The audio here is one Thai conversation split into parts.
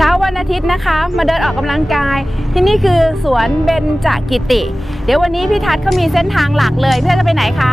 ช้าวันอาทิตย์นะคะ มาเดินออกกำลังกาย ที่นี่คือสวนเบญจกิติ เดี๋ยววันนี้พี่ทัศน์เขามีเส้นทางหลักเลยพี่ทัศน์จะไปไหนคะ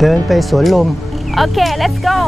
เดินไปสวนลุมโอเค let's go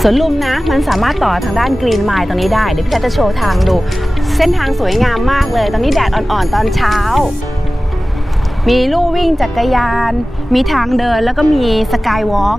สวนลุมนะ มันสามารถต่อทางด้านกรีนไมล์ตรงนี้ได้ เดี๋ยวพี่ทัศน์จะโชว์ทางดู เส้นทางสวยงามมากเลย ตอนนี้แดดอ่อนๆ ตอนเช้า มีลู่วิ่งจักรยาน มีทางเดินแล้วก็มีสกายวอล์ก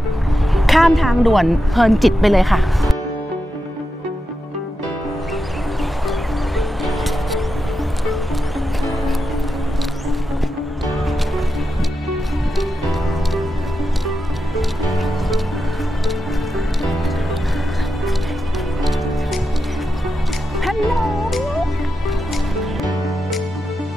ข้ามทางด่วนเพลินจิตไปเลยค่ะ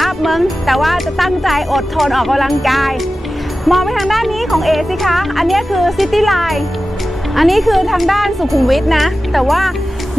อัพมึง แต่ว่าจะตั้งใจอดทนออกกำลังกาย มองไปทางด้านนี้ของเอสิคะ อันนี้คือ city line อันนี้คือทางด้านสุขุมวิทนะ แต่ว่า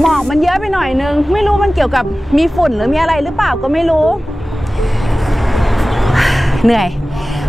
หมอกมันเยอะไปหน่อยนึง ไม่รู้มันเกี่ยวกับมีฝุ่นหรือมีอะไรหรือเปล่าก็ไม่รู้ เหนื่อย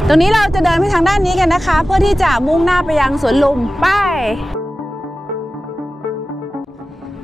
ตรงนี้เราจะเดินไปทางด้านนี้กันนะคะ เพื่อที่จะมุ่งหน้าไปยังสวนลุมไป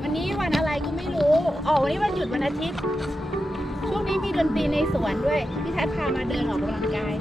วันนี้วันอะไรก็ไม่รู้อ๋อวันนี้วันหยุดวันอาทิตย์ ช่วงนี้มีดนตรีในสวนด้วย พี่ทัศน์พามาเดินออกกำลังกาย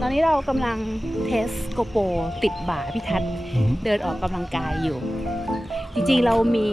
ตอนนี้เรากำลังเทสโกโปรติดบ่าพี่ทัศน์เดินออกกำลังกายอยู่ จริงๆเรามี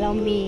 เรามี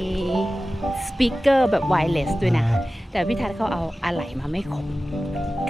สปีกเกอร์แบบไวเลสด้วยนะ แต่พี่ทัศน์เขาเอาอะไหล่มาไม่ครบ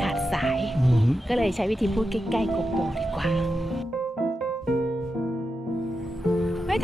ขาดสายอืมก็เลยใช้วิธีพูดใกล้ๆ GoPro ดีกว่า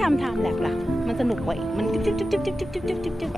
ทำ timelapse ล่ะ มันสนุกกว่าอีกมันจิ๊บจิ๊บจิ๊บจิ๊บจิ๊บจิ๊บจิ๊บจิ๊บจิ๊บ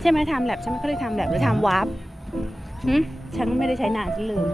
ใช่ไหม timelapse ใช่ไหมเขาเรียก timelapse หรือ time warp หึฉันไม่ได้ใช้นานฉันลืม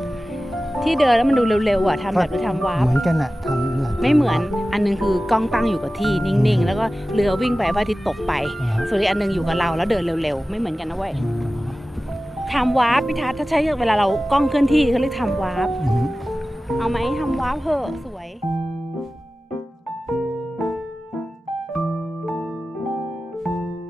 ที่เดินแล้วมันดูเร็วๆอะ timelapse หรือ time warp เหมือนกันอะทำแบบไม่เหมือนอันหนึงคือกล้องตั้งอยู่กับที่นิ่งๆ แล้วก็เรือวิ่งไปพระอาทิตย์ตกไปอ่าส่วนอีกอันหนึงอยู่กับเราแล้วเดินเร็วๆ ไม่เหมือนกันนะเว้ยอืม time warp พี่ทัศน์ถ้าใช้เวลาเรากล้องเคลื่อนที่เขาเรียก time warp อืมเอาไหม time warp เถอะสวย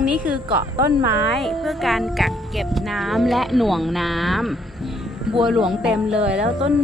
รงนี้คือเกาะต้นไม้เพื่อการกักเก็บน้ำและหน่วงน้ำบัวหลวงเต็มเลยแล้วต้น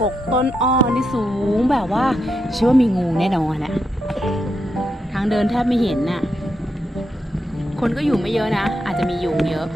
กกต้นอ้อนี่สูงแบบว่าเชื่อว่ามีงูแน่นอนอะทางเดินแทบไม่เห็นน่ะ คนก็อยู่ไม่เยอะนะ อาจจะมียุงเยอะ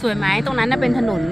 สวยไหมตรงนั้นน่ะเป็นถนน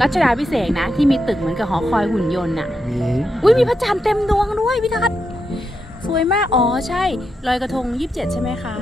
รัชดาพิเศษกนะ ที่มีตึกเหมือนกับหอคอยหุ่นยนต์น่ะมีอุ้ยมีพระจันทร์เต็มดวงด้วยพี่ทัศน์สวยมาก อ๋อใช่ลอยกระทง 27 ใช่ไหมคะ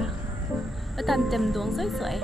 พระจันเต็มดวงสวยๆ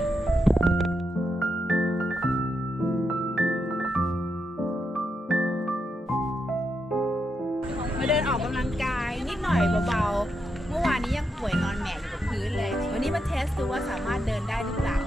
มาเดินออกกำลังกายนิดหน่อยเบาๆ เมื่อวานนี้ยังป่วยนอนแหมะอยู่กับพื้นเลย วันนี้มาเทสดูว่าสามารถเดินได้หรือเปล่า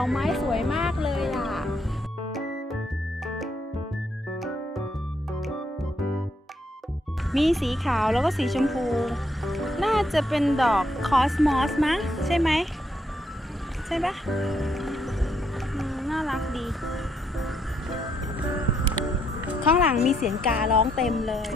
ข้างไม้สวยมากเลยล่ะมีสีขาวแล้วก็สีชมพู น่าจะเป็นดอกคอสมอสมั้งใช่ไหม ใช่ปะน่ารักดี ข้างหลังมีเสียงการ้องเต็มเลย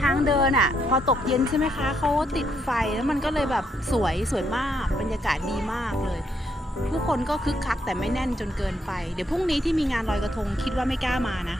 ทางเดินอะ พอตกเย็นใช่ไหมคะ เขาติดไฟแล้วมันก็เลยแบบสวยสวยมาก บรรยากาศดีมากเลย ผู้คนก็คึกคักแต่ไม่แน่นจนเกินไป เดี๋ยวพรุ่งนี้ที่มีงานลอยกระทงคิดว่าไม่กล้ามานะ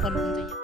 คนคงจะเยอะ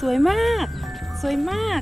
สวยมาก สวยมาก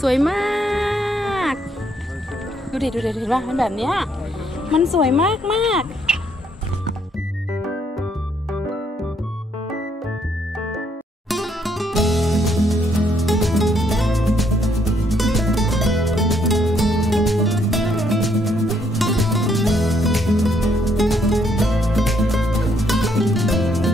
สวยมาก ดูดิ ดูดิเห็นป่ะมันแบบเนี้ย มันสวยมากมาก